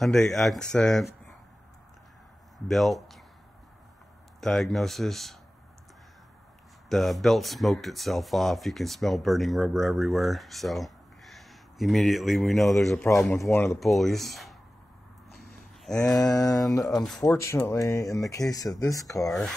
Hyundai Accent belt diagnosis. The belt smoked itself off. You can smell burning rubber everywhere. So immediately we know there's a problem with one of the pulleys. And unfortunately, in the case of this car,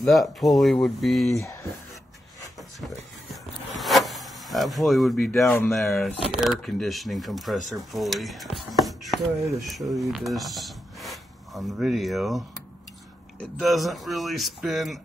that pulley would be that pulley would be down there. It's the air conditioning compressor pulley. try to show you this on video. It doesn't really spin.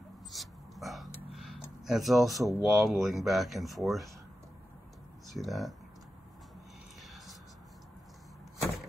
It's also wobbling back and forth. See that?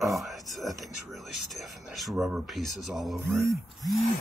Oh, that thing's really stiff and there's rubber pieces all over it.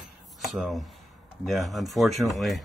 So, yeah, unfortunately,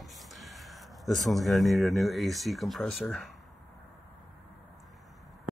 this one's going to need a new AC compressor.